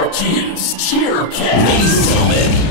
Star Kids Cheercast. Ladies and gentlemen,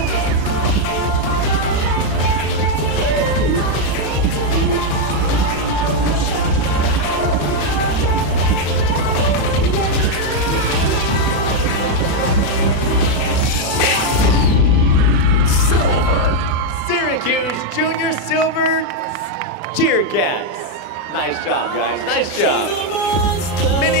Cheer Cats. Nice job, guys. Nice job.